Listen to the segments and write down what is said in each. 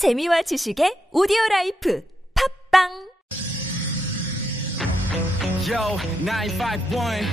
재미와 지식의 오디오 라이프 팟빵 Yo, 951.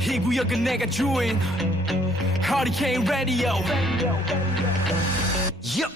이 구역은 내가 주인. Hurricane Radio. Yo.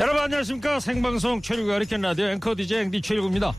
여러분 안녕하십니까 생방송 최일구 허리케인 라디오 앵커 DJ 앵디 최일구입니다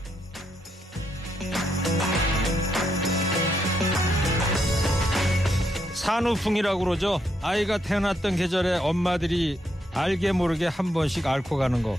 산후풍이라고 그러죠 아이가 태어났던 계절에 엄마들이 알게 모르게 한 번씩 앓고 가는 거.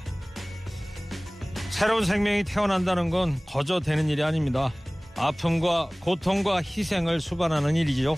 새로운 생명이 태어난다는 건 거저 되는 일이 아닙니다. 아픔과 고통과 희생을 수반하는 일이죠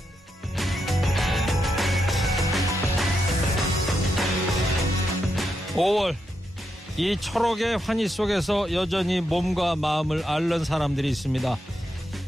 (5월) 이 초록의 환희 속에서 여전히 몸과 마음을 앓는 사람들이 있습니다.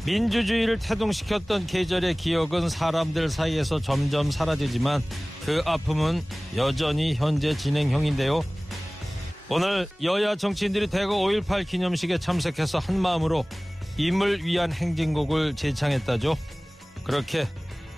민주주의를 태동시켰던 계절의 기억은 사람들 사이에서 점점 사라지지만 그 아픔은 여전히 현재 진행형인데요. 오늘 여야 정치인들이 대거 5.18 기념식에 참석해서 한마음으로 임을 위한 행진곡을 제창했다죠. 그렇게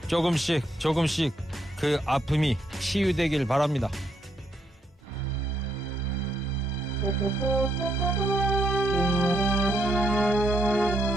조금씩 조금씩 그 아픔이 치유되길 바랍니다.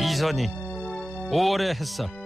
이선희 5월의 햇살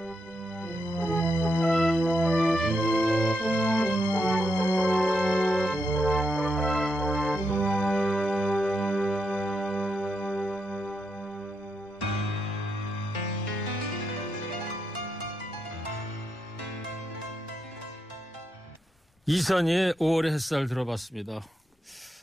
이선희의 5월의 햇살 들어봤습니다.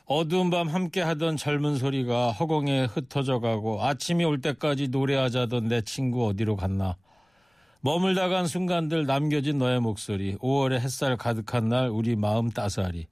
어두운 밤 함께 하던 젊은 소리가 허공에 흩어져 가고 아침이 올 때까지 노래하자던 내 친구 어디로 갔나. 머물다 간 순간들 남겨진 너의 목소리. 5월의 햇살 가득한 날 우리 마음 따스하리.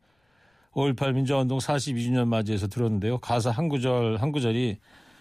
5.18 민주화운동 42주년 맞이해서 들었는데요. 가사 한 구절 한 구절이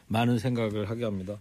많은 생각을 하게 합니다.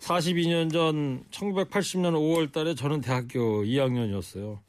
42년 전 1980년 5월 달에 저는 대학교 2학년이었어요.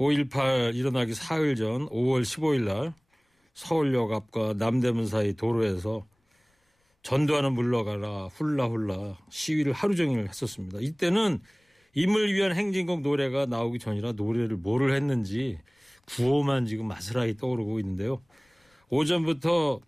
5.18 일어나기 사흘 전 5월 15일 날 서울역 앞과 남대문 사이 도로에서 전두환은 물러가라 훌라훌라 시위를 하루 종일 했었습니다. 이때는 임을 위한 행진곡 노래가 나오기 전이라 노래를 뭐를 했는지 구호만 지금 마스라이 떠오르고 있는데요. 오전부터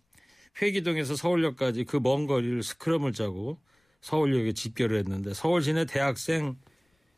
회기동에서 서울역까지 그 먼 거리를 스크럼을 짜고 서울역에 집결을 했는데 서울 시내 대학생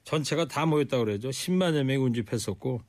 전체가 다 모였다고 그러죠. 10만여 명이 운집했었고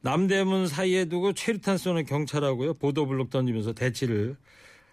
남대문 사이에 두고 최루탄 쏘는 경찰하고요. 보도블록 던지면서 대치를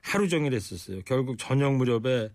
하루 종일 했었어요. 결국 저녁 무렵에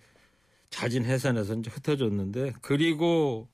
자진 해산해서 이제 흩어졌는데 그리고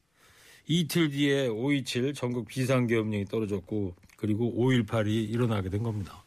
이틀 뒤에 5.27 전국 비상계엄령이 떨어졌고 그리고 5.18이 일어나게 된 겁니다.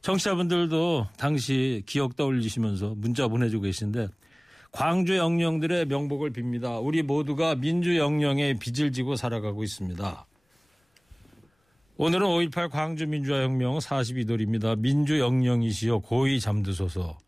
청취자분들도 당시 기억 떠올리시면서 문자 보내주고 계신데 광주 영령들의 명복을 빕니다. 우리 모두가 민주 영령의 빚을 지고 살아가고 있습니다. 오늘은 5.18 광주 민주화 혁명 42돌입니다. 민주 영령이시여 고이 잠드소서.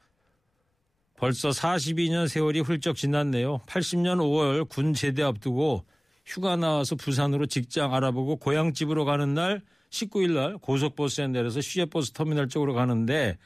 벌써 42년 세월이 훌쩍 지났네요. 80년 5월 군 제대 앞두고 휴가 나와서 부산으로 직장 알아보고 고향집으로 가는 날 19일 날 고속버스에 내려서 시외버스 터미널 쪽으로 가는데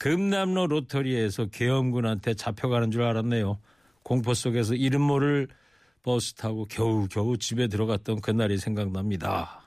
금남로 로터리에서 계엄군한테 잡혀가는 줄 알았네요. 공포 속에서 이름 모를 버스 타고 겨우겨우 집에 들어갔던 그날이 생각납니다.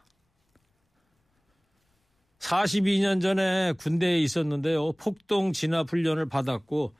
42년 전에 군대에 있었는데요. 폭동 진압 훈련을 받았고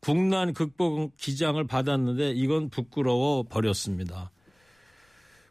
국난 극복 기장을 받았는데 이건 부끄러워 버렸습니다.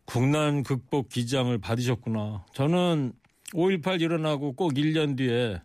국난 극복 기장을 받으셨구나. 저는 5.18 일어나고 꼭 1년 뒤에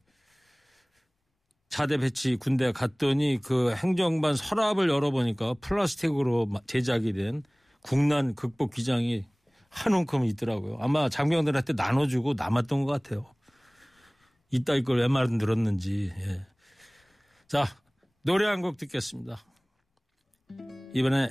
차대 배치 군대 갔더니 그 행정반 서랍을 열어보니까 플라스틱으로 제작이 된 국난 극복 기장이 한 움큼 있더라고요. 아마 장병들한테 나눠주고 남았던 것 같아요. 이따위 걸왜 말은 들었는지. 예. 자, 노래 한 곡 듣겠습니다. 이번에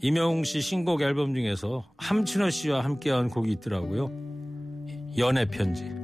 임영웅 씨 신곡 앨범 중에서 함춘호 씨와 함께한 곡이 있더라고요. 연애 편지.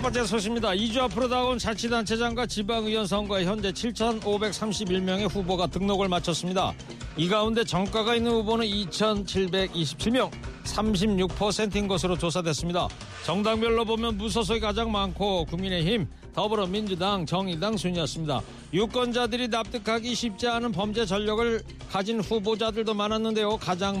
번째 소식입니다. 2주 앞으로 다가온 자치단체장과 지방의원 선거에 현재 7,531명의 후보가 등록을 마쳤습니다. 이 가운데 정가가 있는 후보는 2,727명, 36%인 것으로 조사됐습니다. 정당별로 보면 무소속이 가장 많고 국민의힘, 더불어민주당, 정의당 순이었습니다. 유권자들이 납득하기 쉽지 않은 범죄 전력을 가진 후보자들도 많았는데요. 가장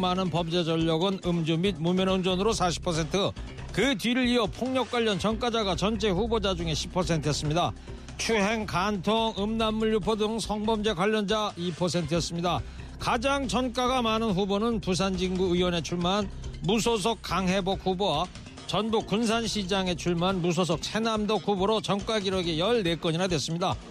많은 범죄 전력은 음주 및 무면운전으로 40%, 그 뒤를 이어 폭력 관련 전과자가 전체 후보자 중에 10%였습니다. 추행, 간통, 음란물 유포 등 성범죄 관련자 2%였습니다. 가장 전가가 많은 후보는 부산진구 의원에 출마한 무소속 강해복 후보와 전북 군산시장에 출마한 무소속 최남덕 후보로 전과 기록이 14건이나 됐습니다.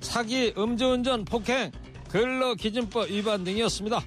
사기, 음주운전, 폭행, 근로기준법 위반 등이었습니다.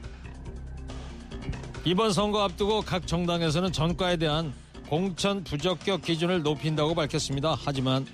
이번 선거 앞두고 각 정당에서는 전과에 대한 공천 부적격 기준을 높인다고 밝혔습니다. 하지만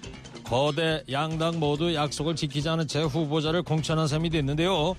거대 양당 모두 약속을 지키지 않은 채 후보자를 공천한 셈이 됐는데요.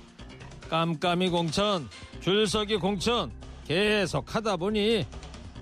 깜깜이 공천, 줄서기 공천 계속 하다 보니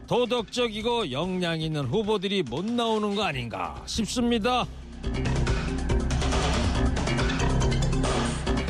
도덕적이고 역량 있는 후보들이 못 나오는 거 아닌가 싶습니다.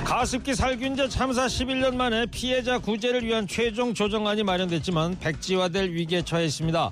가습기 살균제 참사 11년 만에 피해자 구제를 위한 최종 조정안이 마련됐지만 백지화될 위기에 처해 있습니다.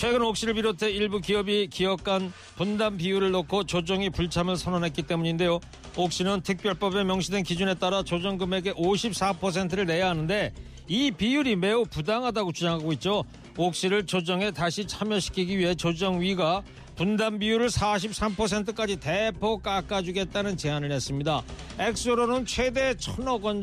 최근 옥시를 비롯해 일부 기업이 기업 간 분담 비율을 놓고 조정이 불참을 선언했기 때문인데요. 옥시는 특별법에 명시된 기준에 따라 조정 금액의 54%를 내야 하는데 이 비율이 매우 부당하다고 주장하고 있죠. 옥시를 조정에 다시 참여시키기 위해 조정위가 분담 비율을 43%까지 대폭 깎아주겠다는 제안을 했습니다. 액수로는 최대 천억 원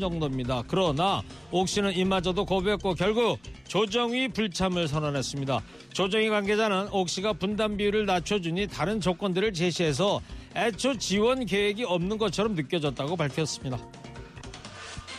정도입니다. 그러나 옥시는 이마저도 고백했고 결국 조정위 불참을 선언했습니다. 조정위 관계자는 옥시가 분담 비율을 낮춰주니 다른 조건들을 제시해서 애초 지원 계획이 없는 것처럼 느껴졌다고 밝혔습니다.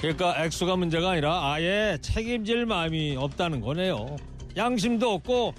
그러니까 액수가 문제가 아니라 아예 책임질 마음이 없다는 거네요. 양심도 없고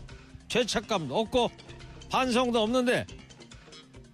죄책감도 없고 반성도 없는데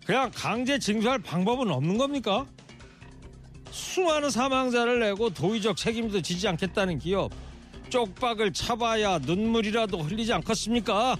그냥 강제 징수할 방법은 없는 겁니까? 수많은 사망자를 내고 도의적 책임도 지지 않겠다는 기업 쪽박을 차봐야 눈물이라도 흘리지 않겠습니까?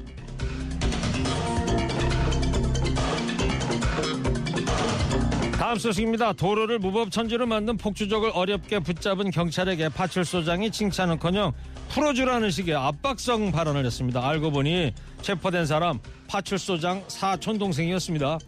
다음 소식입니다. 도로를 무법 천지로 만든 폭주족을 어렵게 붙잡은 경찰에게 파출소장이 칭찬은커녕 풀어주라는 식의 압박성 발언을 했습니다. 알고 보니 체포된 사람 파출소장 사촌 동생이었습니다.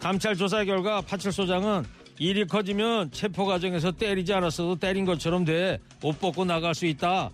감찰 조사 결과 파출소장은 일이 커지면 체포 과정에서 때리지 않았어도 때린 것처럼 돼 옷 벗고 나갈 수 있다.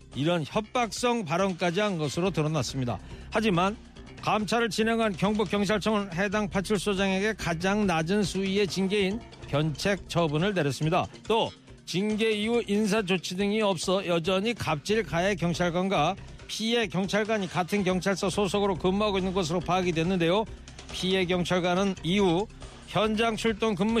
이런 협박성 발언까지 한 것으로 드러났습니다. 하지만 감찰을 진행한 경북경찰청은 해당 파출소장에게 가장 낮은 수위의 징계인 변책 처분을 내렸습니다. 또 징계 이후 인사 조치 등이 없어 여전히 갑질 가해 경찰관과 피해 경찰관이 같은 경찰서 소속으로 근무하고 있는 것으로 파악이 됐는데요. 피해 경찰관은 이후 현장 출동 근무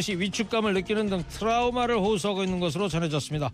시 위축감을 느끼는 등 트라우마를 호소하고 있는 것으로 전해졌습니다.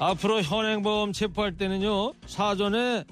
앞으로 현행범 체포할 때는요 사전에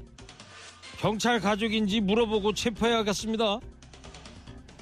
경찰 가족인지 물어보고 체포해야겠습니다.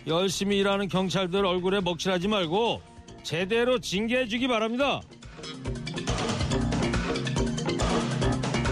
열심히 일하는 경찰들 얼굴에 먹칠하지 말고 제대로 징계해주기 바랍니다.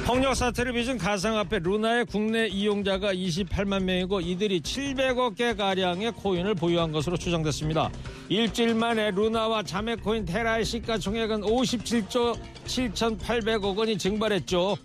폭력 사태를 빚은 가상화폐 루나의 국내 이용자가 28만 명이고 이들이 700억 개 가량의 코인을 보유한 것으로 추정됐습니다. 일주일 만에 루나와 자매 코인 테라의 시가총액은 57조 7,800억 원이 증발했죠.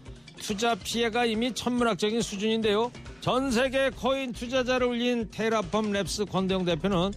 투자 피해가 이미 천문학적인 수준인데요. 전 세계 코인 투자자를 울린 테라폼 랩스 권도형 대표는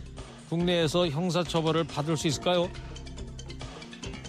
국내에서 형사처벌을 받을 수 있을까요?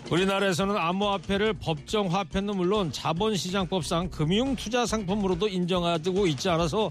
우리나라에서는 암호화폐를 법정 화폐는 물론 자본시장법상 금융투자 상품으로도 인정하고 있지 않아서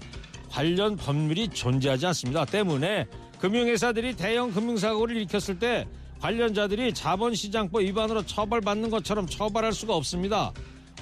관련 법률이 존재하지 않습니다. 때문에 금융회사들이 대형 금융사고를 일으켰을 때 관련자들이 자본시장법 위반으로 처벌받는 것처럼 처벌할 수가 없습니다.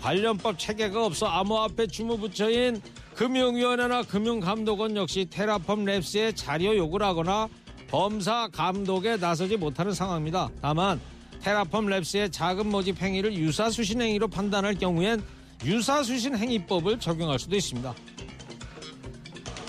관련법 체계가 없어 암호화폐 주무부처인 금융위원회나 금융감독원 역시 테라펌 랩스의 자료 요구를 하거나 범사 감독에 나서지 못하는 상황입니다. 다만 테라펌 랩스의 자금 모집 행위를 유사수신 행위로 판단할 경우엔 유사수신 행위법을 적용할 수도 있습니다.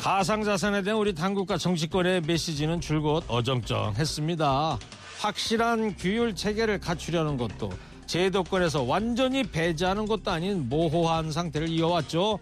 가상자산에 대한 우리 당국과 정치권의 메시지는 줄곧 어정쩡했습니다. 확실한 규율 체계를 갖추려는 것도 제도권에서 완전히 배제하는 것도 아닌 모호한 상태를 이어왔죠.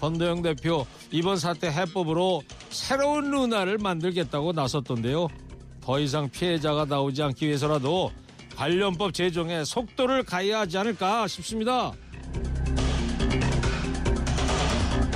권도영 대표 이번 사태 해법으로 새로운 루나를 만들겠다고 나섰던데요. 더 이상 피해자가 나오지 않기 위해서라도 관련법 제정에 속도를 가해야 하지 않을까 싶습니다.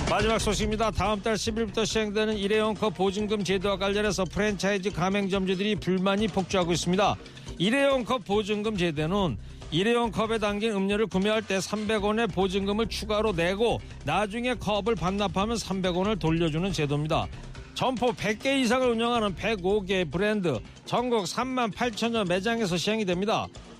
마지막 소식입니다. 다음 달 10일부터 시행되는 일회용컵 보증금 제도와 관련해서 프랜차이즈 가맹점주들이 불만이 폭주하고 있습니다. 일회용컵 보증금 제도는 일회용 컵에 담긴 음료를 구매할 때 300원의 보증금을 추가로 내고 나중에 컵을 반납하면 300원을 돌려주는 제도입니다. 점포 100개 이상을 운영하는 105개 브랜드 전국 3만 8천여 매장에서 시행이 됩니다.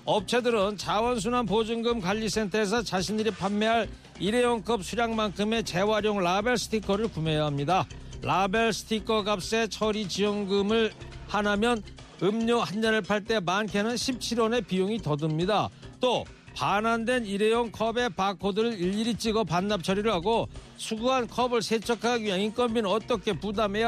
업체들은 자원순환 보증금 관리센터에서 자신들이 판매할 일회용 컵 수량만큼의 재활용 라벨 스티커를 구매해야 합니다. 라벨 스티커 값에 처리 지원금을 하나면 음료 한 잔을 팔 때 많게는 17원의 비용이 더 듭니다. 또 반환된 일회용 컵의 바코드를 일일이 찍어 반납 처리를 하고 수거한 컵을 세척하기 위한 인건비는 어떻게 부담해야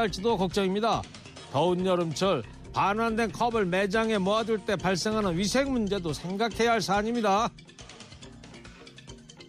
할지도 걱정입니다. 더운 여름철 반환된 컵을 매장에 모아둘 때 발생하는 위생 문제도 생각해야 할 사안입니다.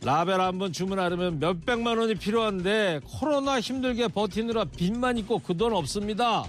라벨 한 번 주문하려면 몇백만 원이 필요한데 코로나 힘들게 버티느라 빚만 있고 그 돈 없습니다.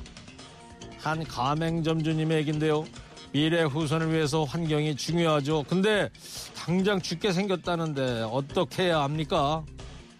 한 가맹점주님의 얘긴데요. 미래 후손을 위해서 환경이 중요하죠. 근데 당장 죽게 생겼다는데 어떻게 해야 합니까?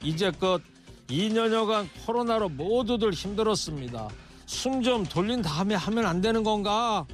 이제껏 2년여간 코로나로 모두들 힘들었습니다. 숨 좀 돌린 다음에 하면 안 되는 건가?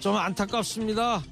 좀 안타깝습니다.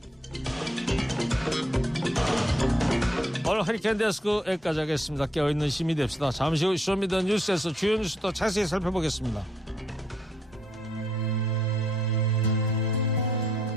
오늘 허리케인 데스크 여기까지 하겠습니다. 깨어있는 시민이 됩시다. 잠시 후 Show Me the 뉴스에서 주요 뉴스도 자세히 살펴보겠습니다.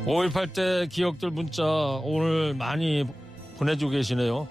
5.18 때 기억들 문자 오늘 많이 보내주고 계시네요.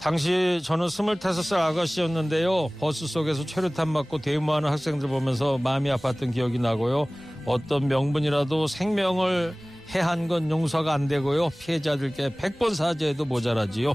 당시 저는 25살 아가씨였는데요. 버스 속에서 최루탄 맞고 대모하는 학생들 보면서 마음이 아팠던 기억이 나고요. 어떤 명분이라도 생명을 해한 건 용서가 안 되고요. 피해자들께 100번 사죄해도 모자라지요.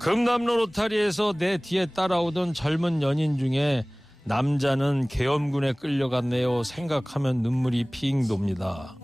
금남로 로타리에서 내 뒤에 따라오던 젊은 연인 중에 남자는 계엄군에 끌려갔네요. 생각하면 눈물이 핑 돕니다.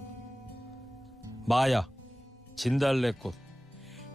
마야 진달래꽃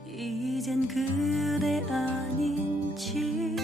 이젠 그대 아닌지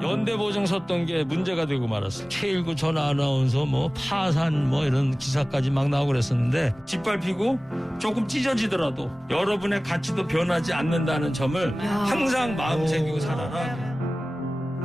연대보증 섰던 게 문제가 되고 말았어. K19 전 아나운서 뭐 파산 뭐 이런 기사까지 막 나오고 그랬었는데 짓밟히고 조금 찢어지더라도 여러분의 가치도 변하지 않는다는 점을 항상 마음 새기고 살아라.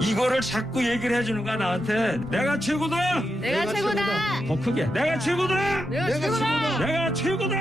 이거를 자꾸 얘기를 해주는 거야 나한테. 내가 최고다! 내가 최고다. 더 크게. 내가 최고다! 내가 최고다. 내가 최고다!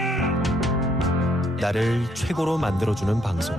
나를 최고로 만들어주는 방송.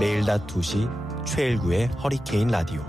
매일 낮 2시 최일구의 허리케인 라디오.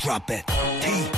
Drop it. TBS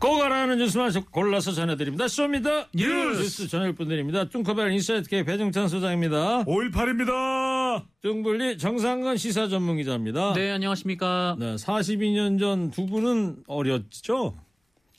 꼭 알아야 하는 뉴스만 골라서 전해드립니다. Show Me the 뉴스, 뉴스 전할 분들입니다. 뚱커벨 인사이트K 배종찬 소장입니다. 5.18입니다. 뚱블리 정상근 시사 전문기자입니다. 네, 안녕하십니까. 네, 42년 전 두 분은 어렸죠?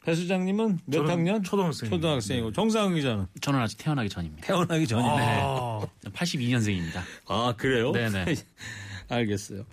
배 수장님은 몇 학년? 초등학생입니다. 초등학생이고 정상근 기자는 저는 아직 태어나기 전입니다. 태어나기 전이네. 아, 82년생입니다. 아 그래요? 네네. 알겠어요.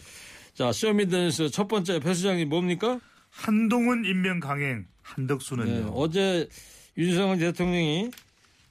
자 쇼미더뉴스 첫 번째 배 수장님 뭡니까? 한동훈 임명 강행 네, 한덕수는요. 어제 윤석열 대통령이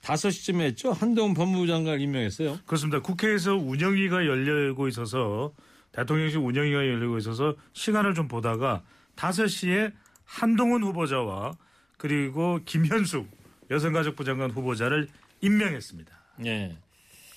5시쯤에 했죠? 한동훈 법무부 장관을 임명했어요. 그렇습니다. 국회에서 운영위가 열리고 있어서 대통령실 운영위가 열리고 있어서 시간을 좀 보다가 5시에 한동훈 후보자와 그리고 김현숙 여성가족부 장관 후보자를 임명했습니다. 예.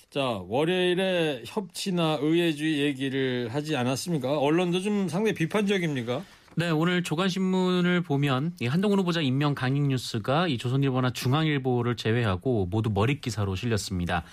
자, 월요일에 협치나 의회주의 얘기를 하지 않았습니까? 언론도 좀 상당히 비판적입니까? 네, 오늘 조간신문을 보면 이 한동훈 후보자 임명 강행 뉴스가 이 조선일보나 중앙일보를 제외하고 모두 머릿 기사로 실렸습니다.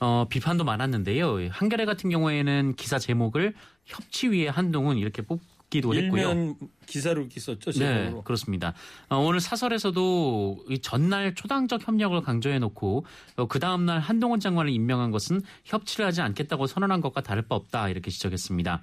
어, 비판도 많았는데요. 한겨레 같은 경우에는 기사 제목을 협치 위에 한동훈 이렇게 뽑, 받기도 했고요. 기사로 있었죠. 네, 제목으로. 그렇습니다. 어, 오늘 사설에서도 이 전날 초당적 협력을 강조해놓고 어, 그 다음 날 한동훈 장관을 임명한 것은 협치를 하지 않겠다고 선언한 것과 다를 바 없다 이렇게 지적했습니다.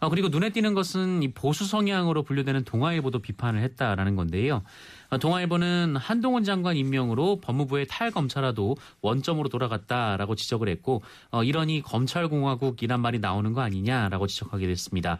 어, 그리고 눈에 띄는 것은 이 보수 성향으로 분류되는 동아일보도 비판을 했다라는 건데요. 어, 동아일보는 한동훈 장관 임명으로 법무부의 탈검찰화도 원점으로 돌아갔다라고 지적을 했고 어, 이러니 검찰공화국이란 말이 나오는 거 아니냐라고 지적하게 됐습니다.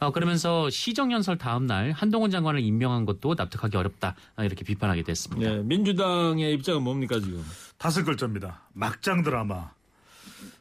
어, 그러면서 시정연설 다음 날 한동훈 장관을 임명한 것도 납득하기 어렵다 어, 이렇게 비판하게 됐습니다. 네, 민주당의 입장은 뭡니까 지금? 다섯 글자입니다. 막장 드라마.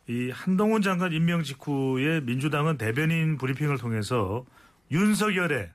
이 한동훈 장관 임명 직후에 민주당은 대변인 브리핑을 통해서 윤석열의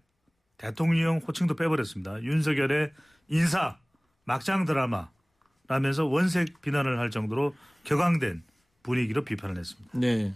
대통령 호칭도 빼버렸습니다. 윤석열의 인사 막장 드라마라면서 원색 비난을 할 정도로 격앙된 분위기로 비판을 했습니다. 네.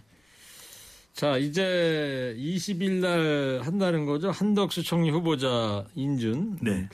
자, 이제 20일 날 한다는 거죠. 한덕수 총리 후보자 인준. 네.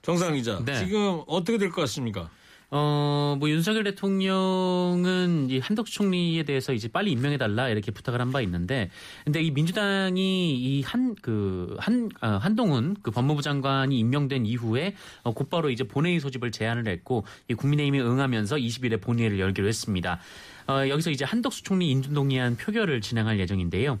정상 기자. 네. 지금 어떻게 될 것 같습니까? 어, 뭐 윤석열 대통령은 이 한덕수 총리에 대해서 이제 빨리 임명해 달라 이렇게 부탁을 한 바 있는데, 근데 이 민주당이 이한그 한 한동훈 그 법무부 장관이 임명된 이후에 어, 곧바로 이제 본회의 소집을 제안을 했고, 이 국민의힘이 응하면서 20일에 본회의를 열기로 했습니다. 어, 여기서 이제 한덕수 총리 인준 동의안 표결을 진행할 예정인데요.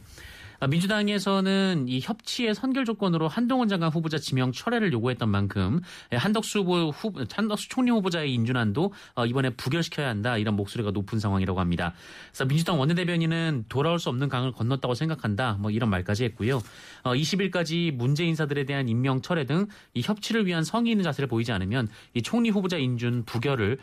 아, 민주당에서는 이 협치의 선결 조건으로 한동훈 장관 후보자 지명 철회를 요구했던 만큼 예, 한덕수 후보 후, 한덕수 총리 후보자의 인준안도 어, 이번에 부결시켜야 한다 이런 목소리가 높은 상황이라고 합니다. 그래서 민주당 원내대변인은 돌아올 수 없는 강을 건넜다고 생각한다 뭐 이런 말까지 했고요. 어, 20일까지 문제 인사들에 대한 임명 철회 등 이 협치를 위한 성의 있는 자세를 보이지 않으면 이 총리 후보자 인준 부결을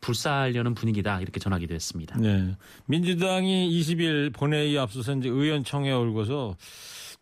불사하려는 분위기다 이렇게 전하기도 했습니다. 네. 민주당이 20일 본회의 앞서서 이제 의원청에 올고서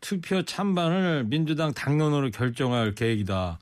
투표 찬반을 민주당 당론으로 결정할 계획이다.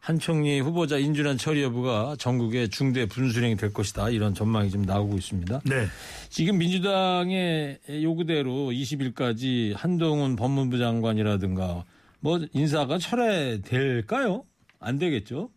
한 총리 후보자 인준안 처리 여부가 전국의 중대 분수령이 될 것이다. 이런 전망이 지금 나오고 있습니다. 네. 지금 민주당의 요구대로 20일까지 한동훈 법무부 장관이라든가 뭐 인사가 철회될까요? 안 되겠죠?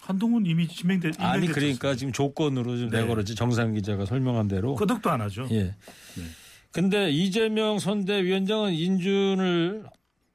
한동훈 이미 지명된 아니 그러니까 지금 조건으로 좀 네. 내걸었지 정상 기자가 설명한 대로. 끄덕도 안 하죠. 예. 근데 이재명 선대위원장은 인준을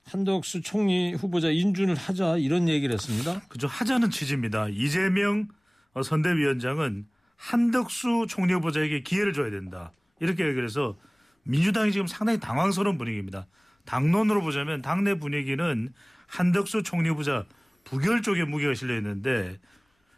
한덕수 총리 후보자 인준을 하자 이런 얘기를 했습니다. 그죠 하자는 취지입니다. 이재명 어, 선대위원장은 한덕수 총리 후보자에게 기회를 줘야 된다. 이렇게 얘기를 해서 민주당이 지금 상당히 당황스러운 분위기입니다. 당론으로 보자면 당내 분위기는 한덕수 총리 후보자 부결 쪽에 무게가 실려 있는데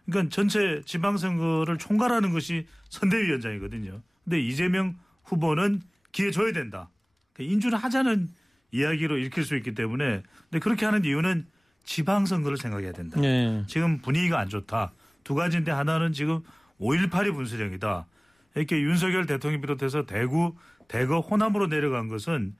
그러니까 전체 지방선거를 총괄하는 것이 선대위원장이거든요. 근데 이재명 후보는 기회 줘야 된다. 그러니까 인준을 하자는 이야기로 읽힐 수 있기 때문에 근데 그렇게 하는 이유는 지방선거를 생각해야 된다. 네. 지금 분위기가 안 좋다. 두 가지인데 하나는 지금 5.18이 분수령이다. 이렇게 윤석열 대통령 비롯해서 대구, 대거 호남으로 내려간 것은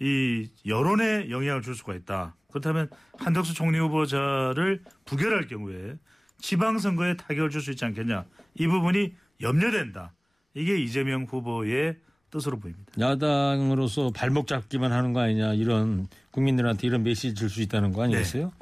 이 여론에 영향을 줄 수가 있다. 그렇다면 한덕수 총리 후보자를 부결할 경우에 지방선거에 타격을 줄 수 있지 않겠냐. 이 부분이 염려된다. 이게 이재명 후보의 뜻으로 보입니다. 야당으로서 발목 잡기만 하는 거 아니냐 이런 국민들한테 이런 메시지 줄 수 있다는 거 아니겠어요?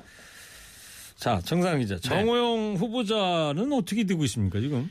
자, 정상 기자. 정호영 후보자는 어떻게 되고 있습니까, 지금?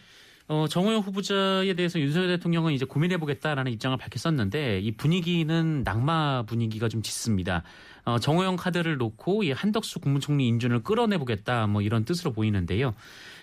어, 정호영 후보자에 대해서 윤석열 대통령은 이제 고민해보겠다라는 입장을 밝혔었는데 이 분위기는 낙마 분위기가 좀 짙습니다. 어, 정호영 카드를 놓고 이 한덕수 국무총리 인준을 끌어내보겠다 뭐 이런 뜻으로 보이는데요.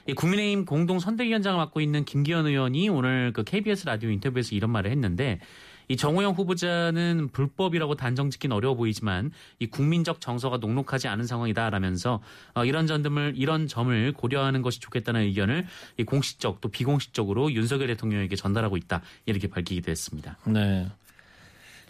이 국민의힘 공동 선대위원장을 맡고 있는 김기현 의원이 오늘 그 KBS 라디오 인터뷰에서 이런 말을 했는데 이 정호영 후보자는 불법이라고 단정 짓긴 어려워 보이지만 이 국민적 정서가 녹록하지 않은 상황이다라면서 어, 이런 점을 이런 점을 고려하는 것이 좋겠다는 의견을 이 공식적 또 비공식적으로 윤석열 대통령에게 전달하고 있다 이렇게 밝히기도 했습니다. 네.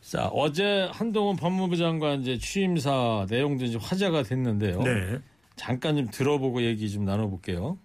자, 어제 한동훈 법무부 장관 이제 취임사 내용도 이제 화제가 됐는데요. 네. 잠깐 좀 들어보고 얘기 좀 나눠볼게요.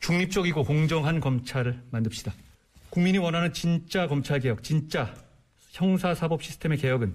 중립적이고 공정한 검찰을 만듭시다. 국민이 원하는 진짜 검찰 개혁, 진짜 형사사법 시스템의 개혁은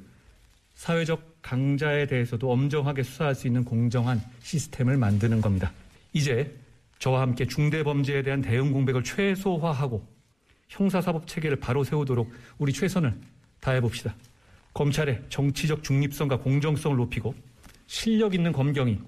사회적 강자에 대해서도 엄정하게 수사할 수 있는 공정한 시스템을 만드는 겁니다. 이제 저와 함께 중대범죄에 대한 대응 공백을 최소화하고 형사사법 체계를 바로 세우도록 우리 최선을 다해봅시다. 검찰의 정치적 중립성과 공정성을 높이고 실력 있는 검경이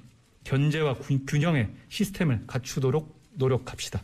견제와 균- 균형의 시스템을 갖추도록 노력합시다.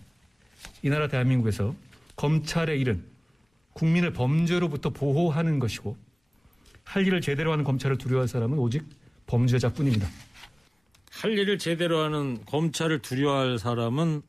이 나라 대한민국에서 검찰의 일은 국민을 범죄로부터 보호하는 것이고 할 일을 제대로 하는 검찰을 두려워할 사람은 오직 범죄자뿐입니다. 할 일을 제대로 하는 검찰을 두려워할 사람은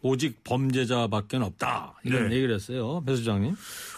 오직 범죄자밖에 없다. 이런 네. 얘기를 했어요. 배 수장님.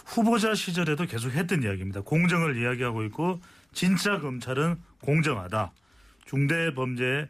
후보자 시절에도 계속 했던 이야기입니다. 공정을 이야기하고 있고 진짜 검찰은 공정하다. 중대 범죄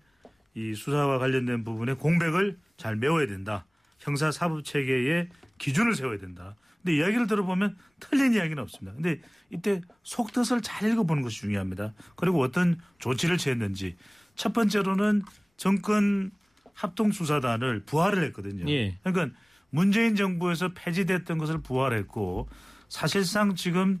이 수사와 관련된 부분에 공백을 잘 메워야 된다. 형사 사법 체계의 기준을 세워야 된다. 근데 이야기를 들어보면 틀린 이야기는 없습니다. 근데 이때 속뜻을 잘 읽어보는 것이 중요합니다. 그리고 어떤 조치를 취했는지 첫 번째로는 정권 합동 수사단을 부활을 했거든요. 예. 그러니까 문재인 정부에서 폐지됐던 것을 부활했고 사실상 지금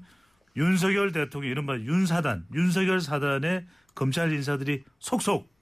윤석열 대통령 이른바 윤사단, 윤석열 사단의 검찰 인사들이 속속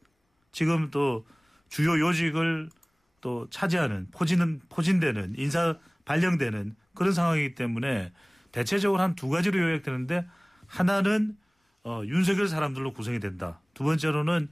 지금 또 주요 요직을 또 차지하는 포진은 포진되는 인사 발령되는 그런 상황이기 때문에 대체적으로 한 두 가지로 요약되는데 하나는 어, 윤석열 사람들로 구성이 된다. 두 번째로는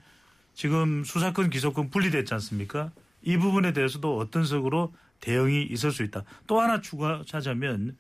지금 수사권 기소권 분리됐지 않습니까? 이 부분에 대해서도 어떤 식으로 대응이 있을 수 있다. 또 하나 추가하자면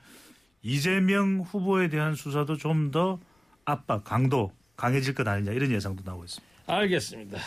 이재명 후보에 대한 수사도 좀 더 압박, 강도 강해질 것 아니냐 이런 예상도 나오고 있습니다. 알겠습니다.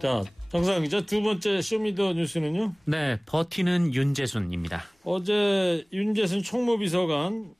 자, 정상근 기자 두 번째 Show Me the 뉴스는요. 네, 버티는 윤재순입니다. 어제 윤재순 총무비서관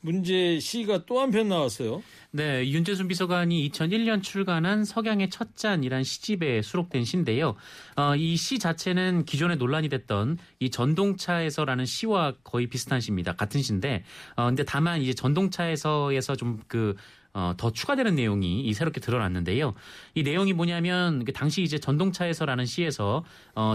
문제 시가 또 한 편 나왔어요. 네, 윤재순 비서관이 2001년 출간한 석양의 첫 잔이란 시집에 수록된 시인데요. 어, 이 시 자체는 기존에 논란이 됐던 이 전동차에서라는 시와 거의 비슷한 시입니다. 같은 시인데, 어, 근데 다만 이제 전동차에서에서 좀 그, 어, 더 추가되는 내용이 이 새롭게 드러났는데요. 이 내용이 뭐냐면 그 당시 이제 전동차에서라는 시에서 어,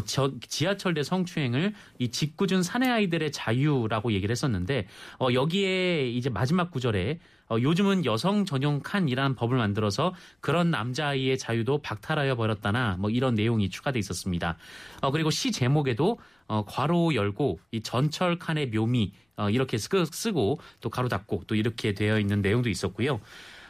저, 지하철 내 성추행을 이 짓궂은 사내 아이들의 자유라고 얘기를 했었는데 어, 여기에 이제 마지막 구절에 어, 요즘은 여성 전용 칸이라는 법을 만들어서 그런 남자아이의 자유도 박탈하여 버렸다나 뭐 이런 내용이 추가돼 있었습니다. 어, 그리고 시 제목에도 어, 괄호 열고 이 전철 칸의 묘미 어, 이렇게 쓰, 쓰고 또 가로 닫고 또 이렇게 되어 있는 내용도 있었고요.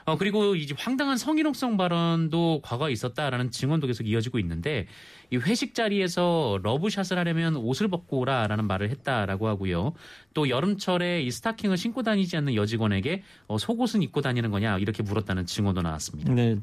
어, 그리고 이제 황당한 성희롱성 발언도 과거에 있었다라는 증언도 계속 이어지고 있는데 이 회식 자리에서 러브샷을 하려면 옷을 벗고 오라라는 말을 했다라고 하고요. 또 여름철에 이 스타킹을 신고 다니지 않는 여직원에게 어, 속옷은 입고 다니는 거냐 이렇게 물었다는 증언도 나왔습니다. 네.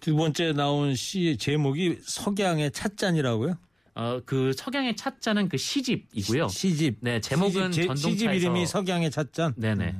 두 번째 나온 시 제목이 석양의 찻잔이라고요? 어, 그 석양의 찻잔은 그 시집이고요. 시 집. 네, 제목은 시집, 제- 전동차에서 시집 이름이 석양의 찻잔. 네 네.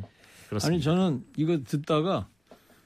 그렇습니다. 아니 저는 이거 듣다가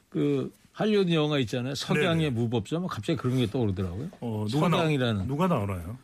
그 할리우드 영화 있잖아요. 석양의 무법자. 뭐 갑자기 그런 게 떠오르더라고요. 어, 누가 나, 석양이라는 누가 나오나요?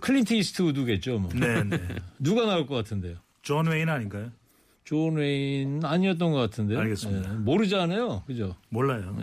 클린트 이스트우드겠죠. 뭐. 네, 네. 누가 나올 것 같은데요? 존 웨인 아닌가요? 존 웨인 아니었던 것 같은데요. 알겠습니다. 예, 모르잖아요. 그죠? 몰라요.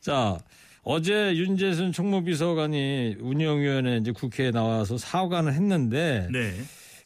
자, 어제 윤재순 총무비서관이 운영위원회 이제 국회에 나와서 사과는 했는데 네.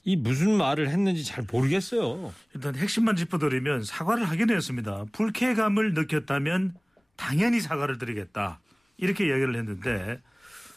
이 무슨 말을 했는지 잘 모르겠어요. 일단 핵심만 짚어드리면 사과를 하긴 했습니다. 불쾌감을 느꼈다면 당연히 사과를 드리겠다. 이렇게 이야기를 했는데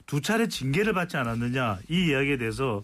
두 차례 징계를 받지 않았느냐 이 이야기에 대해서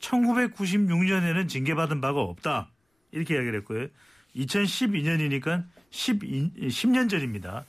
1996년에는 징계받은 바가 없다. 이렇게 이야기를 했고요. 2012년이니까 12, 10년 전입니다.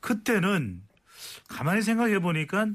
그때는 가만히 생각해 보니까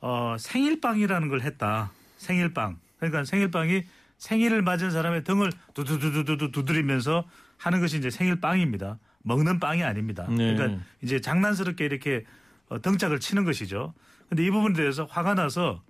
어, 생일빵이라는 걸 했다. 생일빵. 그러니까 생일빵이 생일을 맞은 사람의 등을 두두두두두 두드리면서 하는 것이 이제 생일빵입니다. 먹는 빵이 아닙니다. 네. 그러니까 이제 장난스럽게 이렇게 어, 등짝을 치는 것이죠. 근데 이 부분에 대해서 화가 나서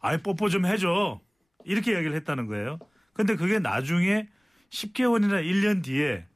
아이 뽀뽀 좀 해줘. 이렇게 이야기를 했다는 거예요. 근데 그게 나중에 10개월이나 1년 뒤에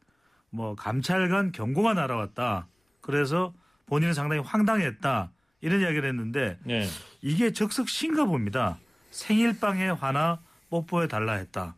뭐 감찰관 경고가 날아왔다. 그래서 본인은 상당히 황당했다. 이런 이야기를 했는데 네. 이게 적석시인가 봅니다. 생일빵에 화나 뽀뽀해 달라 했다.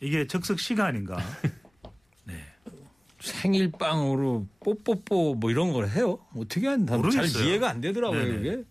이게 적석시가 아닌가. 생일빵으로 뽀뽀뽀 뭐 이런 걸 해요? 어떻게 한다? 잘 모르겠어요. 이해가 안 되더라고요, 네네. 그게.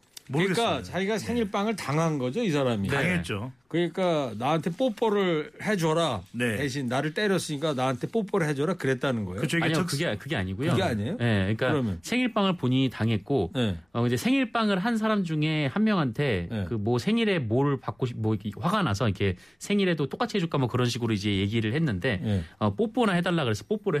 모르겠어요. 그러니까 자기가 생일빵을 당한 거죠, 이 사람이. 당했죠. 그러니까 나한테 뽀뽀를 해줘라. 네. 대신 나를 때렸으니까 나한테 뽀뽀를 해줘라 그랬다는 거예요. 이게 아니요, 적 그게 그게 아니고요. 그게 아니에요? 네, 그러니까 그러면? 생일빵을 본인이 당했고 네. 어, 이제 생일빵을 한 사람 중에 한 명한테 네. 그뭐 생일에 뭘 받고 싶, 뭐 이렇게 화가 나서 이렇게 생일에도 똑같이 해줄까 뭐 그런 식으로 이제 얘기를 했는데 네. 어, 뽀뽀나 해달라 그래서 뽀뽀를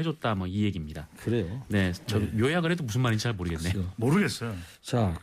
해줬다 뭐 이 얘기입니다. 그래요. 네, 저 요약을 해도 무슨 말인지 잘 모르겠네요. 모르겠어요. 자, 국-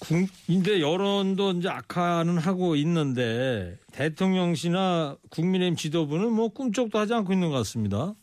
근데 여론도 이제 악화는 하고 있는데 대통령실이나 국민의힘 지도부는 뭐 꿈쩍도 하지 않고 있는 것 같습니다.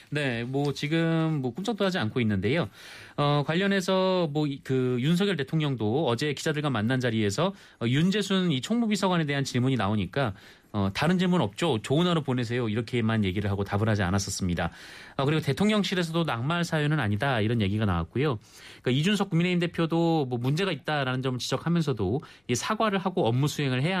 네, 뭐 지금 뭐 꿈쩍도 하지 않고 있는데요. 어, 관련해서 뭐 그 윤석열 대통령도 어제 기자들과 만난 자리에서 어, 윤재순 이 총무비서관에 대한 질문이 나오니까 어, 다른 질문 없죠. 좋은 하루 보내세요. 이렇게만 얘기를 하고 답을 하지 않았었습니다. 어, 그리고 대통령실에서도 낙마할 사유는 아니다 이런 얘기가 나왔고요. 그러니까 이준석 국민의힘 대표도 뭐 문제가 있다라는 점을 지적하면서도 이 사과를 하고 업무 수행을 해야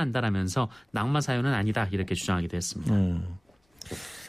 한다라면서 낙마 사유는 아니다 이렇게 주장하기도 했습니다.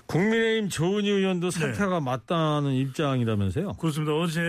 국민의힘 조은희 의원도 사퇴가 맞다는 입장이라면서요. 그렇습니다. 어제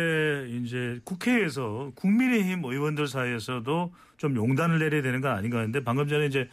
이제 국회에서 국민의힘 의원들 사이에서도 좀 용단을 내려야 되는 거 아닌가 하는데 방금 전에 이제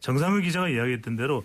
정상훈 기자가 이야기했던 대로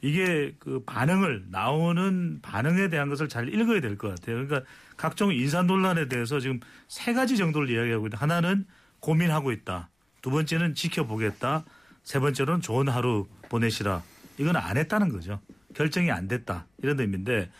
이게 그 반응을 나오는 반응에 대한 것을 잘 읽어야 될 것 같아요. 그러니까 각종 인사 논란에 대해서 지금 세 가지 정도를 이야기하고 있다. 하나는 고민하고 있다. 두 번째는 지켜보겠다. 세 번째로는 좋은 하루 보내시라. 이건 안 했다는 거죠. 결정이 안 됐다. 이런 의미인데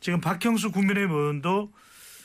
지금 박형수 국민의힘 의원도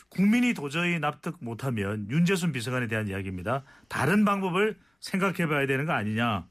국민이 도저히 납득 못하면 윤재순 비서관에 대한 이야기입니다. 다른 방법을 생각해 봐야 되는 거 아니냐.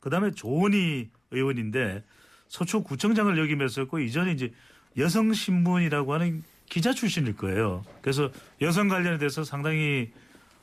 그다음에 조은희 의원인데 서초구청장을 역임했었고 그 이전에 이제 여성신문이라고 하는 기자 출신일 거예요. 그래서 여성 관련에 대해서 상당히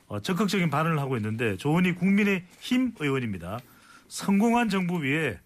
어, 적극적인 발언을 하고 있는데 조은희 국민의힘 의원입니다. 성공한 정부 위에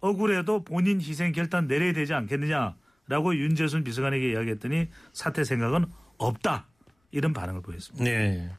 억울해도 본인 희생 결단 내려야 되지 않겠느냐라고 윤재순 비서관에게 이야기했더니 사퇴 생각은 없다. 이런 반응을 보였습니다. 네.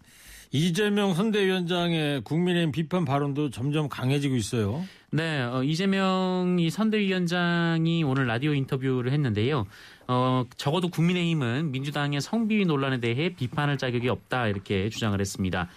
이재명 선대위원장의 국민의힘 비판 발언도 점점 강해지고 있어요. 네, 어, 이재명 이 선대위원장이 오늘 라디오 인터뷰를 했는데요. 어, 적어도 국민의힘은 민주당의 성비위 논란에 대해 비판할 자격이 없다 이렇게 주장을 했습니다.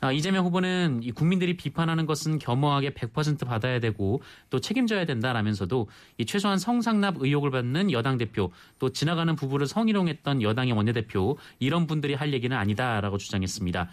아, 이재명 후보는 이 국민들이 비판하는 것은 겸허하게 100% 받아야 되고 또 책임져야 된다라면서도 이 최소한 성상납 의혹을 받는 여당 대표 또 지나가는 부부를 성희롱했던 여당의 원내대표 이런 분들이 할 얘기는 아니다라고 주장했습니다.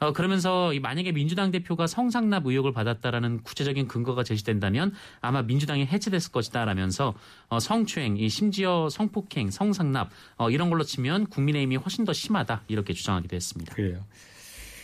어, 그러면서 이 만약에 민주당 대표가 성상납 의혹을 받았다라는 구체적인 근거가 제시된다면 아마 민주당이 해체됐을 것이다라면서 어, 성추행, 이 심지어 성폭행, 성상납 어, 이런 걸로 치면 국민의힘이 훨씬 더 심하다 이렇게 주장하기도 했습니다. 그래요.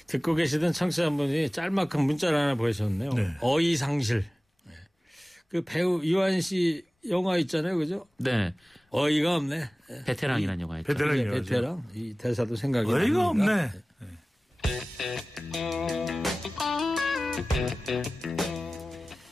듣고 계시던 청취자 한 분이 짤막한 문자를 하나 보내셨네요. 네. 어이상실. 네. 그 배우 유아인 씨 영화 있잖아요. 그죠? 네, 어이가 없네. 베테랑이라는 영화였죠. 베테랑 이게 영화죠. 베테랑. 이 대사도 생각이 어이가 납니다. 없네.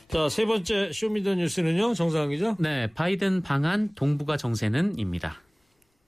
자, 세 번째 Show Me the 뉴스는요. 정상근 기자. 네, 바이든 방한 동북아 정세는입니다.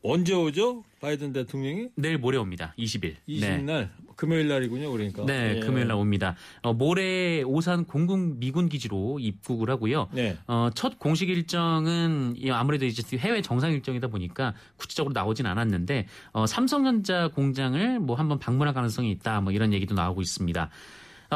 언제 오죠? 바이든 대통령이? 내일 모레 옵니다. 20일. 20일 금요일 날이군요. 그러니까. 네, 예. 금요일 날 옵니다. 어, 모레 오산 공군 미군 기지로 입국을 하고요. 네. 어, 첫 공식 일정은 이 아무래도 이제 해외 정상 일정이다 보니까 구체적으로 나오진 않았는데 어, 삼성전자 공장을 뭐 한번 방문할 가능성이 있다. 뭐 이런 얘기도 나오고 있습니다.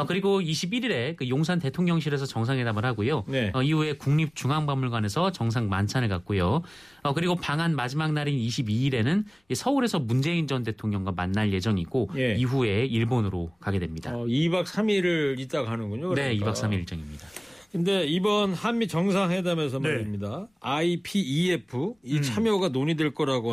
어, 그리고 21일에 그 용산 대통령실에서 정상회담을 하고요. 네. 어, 이후에 국립중앙박물관에서 정상 만찬을 갖고요. 어, 그리고 방한 마지막 날인 22일에는 서울에서 문재인 전 대통령과 만날 예정이고 예. 이후에 일본으로 가게 됩니다. 어, 2박 3일을 있다 가는군요. 네, 그러니까. 2박 3일 일정입니다. 근데 이번 한미 정상회담에서 네. 말입니다. IPEF 이 음. 참여가 논의될 거라고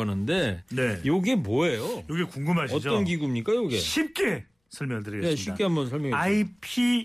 하는데 네. 요게 뭐예요? 이게 궁금하시죠? 어떤 기구입니까, 요게? 쉽게 설명드리겠습니다. 네, 쉽게 한번 설명해 주세요.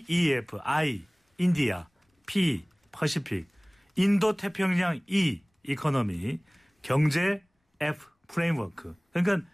IPEF, I, 인디아, P, Pacific, 인도 태평양 E, Economy, 경제, F, Framework. 그러니까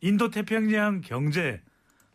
인도 태평양 경제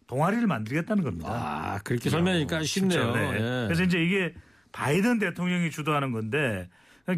동아리를 만들겠다는 겁니다. 아, 그렇게 설명하니까 쉽네요. 네. 예. 그래서 이제 이게 바이든 대통령이 주도하는 건데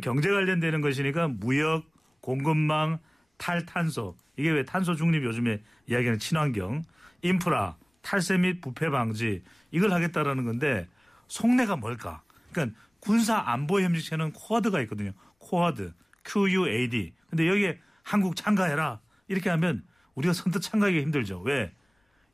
경제 관련되는 것이니까 무역, 공급망, 탈탄소 이게 왜 탄소 중립 요즘에 이야기하는 친환경, 인프라, 탈세 및 부패 방지 이걸 하겠다라는 건데 속내가 뭘까? 그러니까 군사 안보 협력체는 쿼드가 있거든요. 쿼드, QUAD. 근데 여기에 한국 참가해라 이렇게 하면 우리가 선뜻 참가하기 힘들죠. 왜?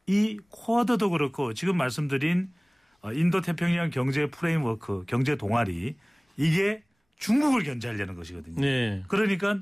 이 쿼드도 그렇고 지금 말씀드린 어, 인도 태평양 경제 프레임워크, 경제 동아리 이게 중국을 견제하려는 것이거든요. 네. 그러니까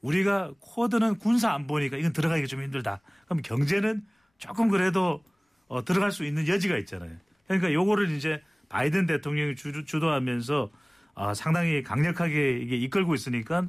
우리가 쿼드는 군사 안 보니까 이건 들어가기가 좀 힘들다. 그럼 경제는 조금 그래도 어, 들어갈 수 있는 여지가 있잖아요. 그러니까 요거를 이제 바이든 대통령이 주, 주도하면서 어, 상당히 강력하게 이게 이끌고 있으니까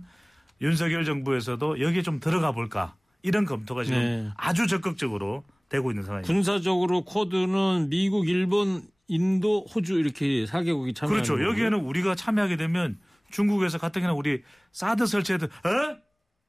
윤석열 정부에서도 여기에 좀 들어가 볼까 이런 검토가 지금 네. 아주 적극적으로 되고 있는 상황입니다. 군사적으로 쿼드는 미국, 일본, 인도, 호주 이렇게 4개국이 참여하는 그렇죠. 거고요. 여기에는 우리가 참여하게 되면 중국에서 가뜩이나 우리 사드 설치해도 어?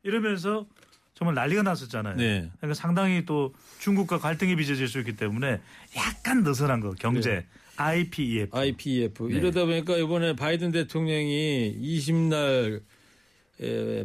이러면서 정말 난리가 났었잖아요. 네. 그러니까 상당히 또 중국과 갈등이 빚어질 수 있기 때문에 약간 느슨한 거 경제 네. IPEF IPF 네. 이러다 보니까 이번에 바이든 대통령이 20날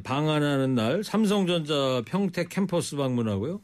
방한하는 날 삼성전자 평택 캠퍼스 방문하고요.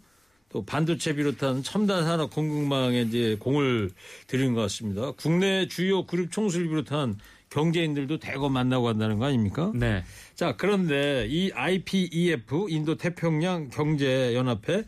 또 반도체 비롯한 첨단 산업 공급망에 이제 공을 들인 것 같습니다. 국내 주요 그룹 총수를 비롯한 경제인들도 대거 만나고 간다는 거 아닙니까? 네. 자, 그런데 이 IPEF 인도 태평양 경제 연합회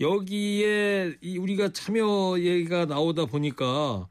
여기에 이 우리가 참여 얘기가 나오다 보니까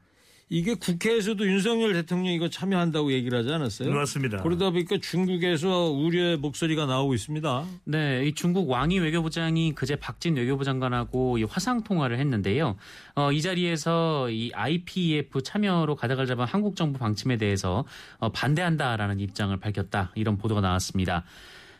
이게 국회에서도 윤석열 대통령이 이거 참여한다고 얘기를 하지 않았어요? 맞습니다. 그러다 보니까 중국에서 우려의 목소리가 나오고 있습니다. 네, 이 중국 왕이 외교부장이 그제 박진 외교부 장관하고 이 화상 통화를 했는데요. 어, 이 자리에서 이 IPEF 참여로 가닥을 잡은 한국 정부 방침에 대해서 어, 반대한다라는 입장을 밝혔다. 이런 보도가 나왔습니다.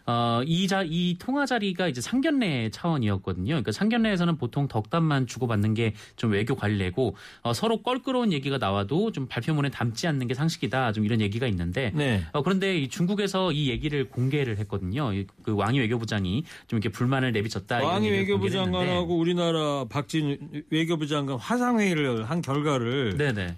어, 이 자, 이 통화 자리가 이제 상견례 차원이었거든요. 그러니까 상견례에서는 보통 덕담만 주고받는 게 좀 외교 관례고, 어, 서로 껄끄러운 얘기가 나와도 좀 발표문에 담지 않는 게 상식이다. 좀 이런 얘기가 있는데, 네. 어, 그런데 이 중국에서 이 얘기를 공개를 했거든요. 이- 그 왕이 외교부장이 좀 이렇게 불만을 내비쳤다. 왕이 얘기를 외교부. 장관하고 우리나라 박진 외교부 장관 화상회의를 한 결과를 네네.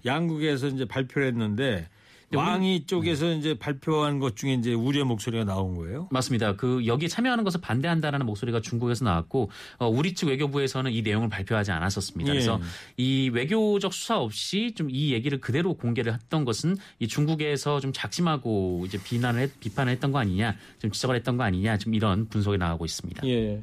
양국에서 이제 발표를 했는데 왕이 쪽에서 이제 발표한 것 중에 이제 우려 목소리가 나온 거예요. 맞습니다. 그 여기에 참여하는 것을 반대한다라는 목소리가 중국에서 나왔고 어, 우리 측 외교부에서는 이 내용을 발표하지 않았었습니다. 예. 그래서 이 외교적 수사 없이 좀 이 얘기를 그대로 공개를 했던 것은 이 중국에서 좀 작심하고 이제 비난을 했- 비판을 했던 거 아니냐, 좀 지적을 했던 거 아니냐, 좀 이런 분석이 나오고 있습니다. 예.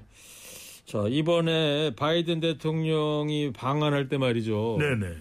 자, 이번에 바이든 대통령이 방한할 때 말이죠. 네네.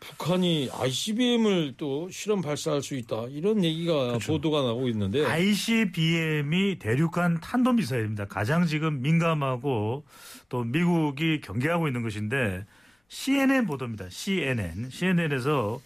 북한이 ICBM을 또 실험 발사할 수 있다. 이런 얘기가 보도가 나오고 있는데. ICBM이 대륙간 탄도 미사일입니다. 가장 지금 민감하고 또 미국이 경계하고 있는 것인데 CNN 보도입니다. CNN. CNN에서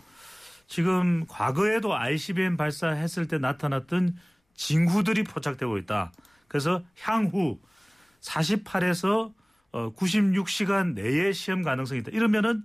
지금 과거에도 ICBM 발사했을 때 나타났던 징후들이 포착되고 있다. 그래서 향후 48에서 96시간 내에 시험 가능성이 있다. 이러면은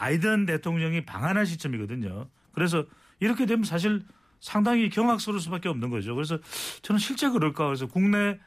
바이든 대통령이 방한할 시점이거든요. 그래서 이렇게 되면 사실 상당히 경악스러울 수밖에 없는 거죠. 그래서 저는 실제 그럴까 그래서 국내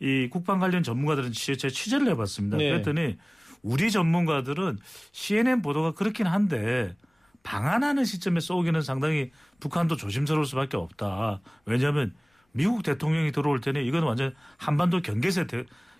이 국방 관련 전문가들은 취- 제가 취재를 해봤습니다. 네. 그랬더니 우리 전문가들은 CNN 보도가 그렇긴 한데 방한하는 시점에 쏘기는 상당히 북한도 조심스러울 수밖에 없다. 왜냐하면 미국 대통령이 들어올 때는 이건 완전 한반도 경계세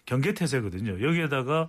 경계태세거든요. 여기에다가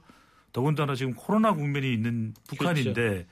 더군다나 지금 코로나 국면이 있는 북한인데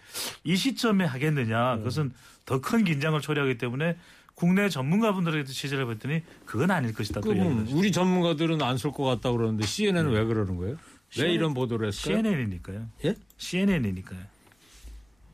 이 시점에 하겠느냐 그것은 더 큰 긴장을 초래하기 때문에 국내 전문가분들에게도 취재를 해봤더니 그건 아닐 것이다. 또 그럼 했어요. 우리 전문가들은 안 쏠 것 같다 그러는데 CNN은 네. 왜 그러는 거예요? 왜 CNN 이런 보도를 했을까요? CNN이니까요. 예? CNN이니까요.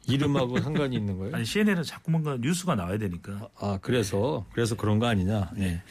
이름하고 상관이 있는 거예요? 아니 CNN은 자꾸 뭔가 뉴스가 나와야 되니까. 아, 그래서 그래서 그런 거 아니냐? 예.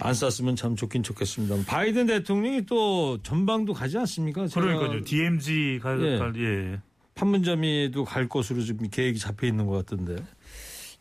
안 쐈으면 참 좋긴 좋겠습니다. 바이든 대통령이 또 전방도 가지 않습니까? 그러니까요. DMZ 갈, 예. 갈 예. 판문점에도 갈 것으로 지금 계획이 잡혀 있는 것 같은데.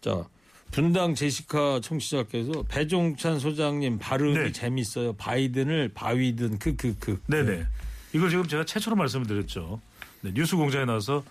자, 분당 제시카 청취자께서 배종찬 소장님 발음이 네. 재밌어요. 바이든을 바위든 크크크. 네네. 이걸 지금 제가 최초로 말씀을 드렸죠. 네, 뉴스 공장에 나와서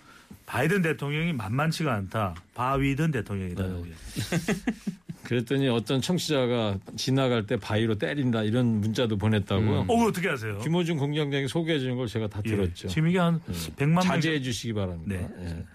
바이든 대통령이 만만치가 않다. 바위든 대통령이다. 그랬더니 어떤 청취자가 지나갈 때 바위로 때린다 이런 문자도 보냈다고요. 어, 그거 어떻게 하세요? 김호준 공장장이 소개해 주는 걸 제가 다 예. 들었죠. 지금 이게 한 100만 명. 자제해 주시기 바랍니다. 네. 예.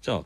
자,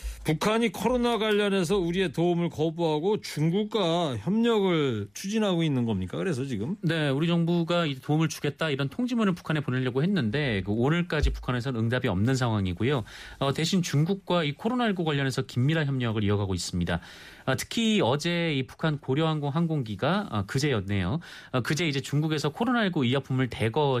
북한이 코로나 관련해서 우리의 도움을 거부하고 중국과 협력을 추진하고 있는 겁니까? 그래서 지금 네, 우리 정부가 이 도움을 주겠다 이런 통지문을 북한에 보내려고 했는데 그 오늘까지 북한에서는 응답이 없는 상황이고요. 어, 대신 중국과 이 코로나19 관련해서 긴밀한 협력을 이어가고 있습니다. 아, 특히 어제 이 북한 고려항공 항공기가 아, 그제였네요. 아, 그제 이제 중국에서 코로나19 의약품을 대거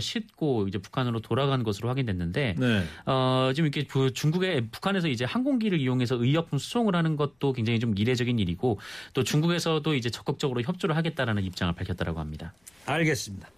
싣고 이제 북한으로 돌아간 것으로 확인됐는데 네. 어, 지금 이렇게 그 중국의 북한에서 이제 항공기를 이용해서 의약품 수송을 하는 것도 굉장히 좀 이례적인 일이고 또 중국에서도 이제 적극적으로 협조를 하겠다라는 입장을 밝혔다라고 합니다. 알겠습니다.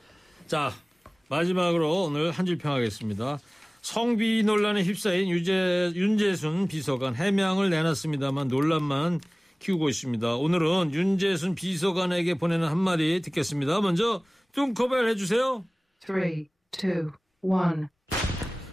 자, 마지막으로 오늘 한 줄 평하겠습니다. 성비 논란에 휩싸인 유재, 윤재순 비서관 해명을 내놨습니다만 논란만 키우고 있습니다. 오늘은 윤재순 비서관에게 보내는 한마디 듣겠습니다. 먼저 뚱커벨 해주세요. three, two, one.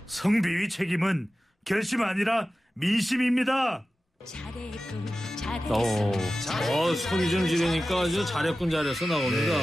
성비위 책임은 결심 아니라 민심입니다. 잘했군 잘했어 어, 어, 소리 좀 지르니까 아주 잘했군 잘했어 나옵니다.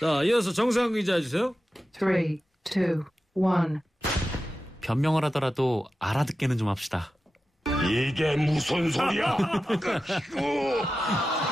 자, 이어서 정상 기자 해주세요. Three, two, one. 변명을 하더라도 알아듣게는 좀 합시다. 이게 무슨 소리야?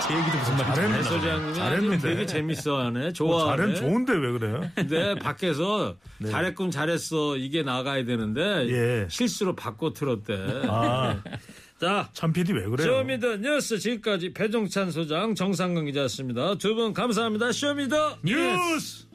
제 얘기도 무슨 말인지 잘했네. 알아요. 소장님이 잘했는데. 되게 재밌어하네. 어, 좋아하네. 잘은 좋은데 왜 그래요? 근데 밖에서 네. 잘했군 잘했어 이게 나가야 되는데 예. 실수로 바꿔 틀었대. 아, 자, 참 PD 왜 그래요? Show Me the 뉴스 지금까지 배종찬 소장 정상근 기자였습니다. 두 분 감사합니다. Show Me the 뉴스.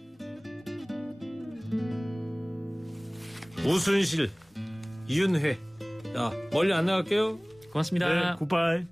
우순실, 윤회. 자, 멀리 안 나갈게요. 고맙습니다. 네, 굿바이.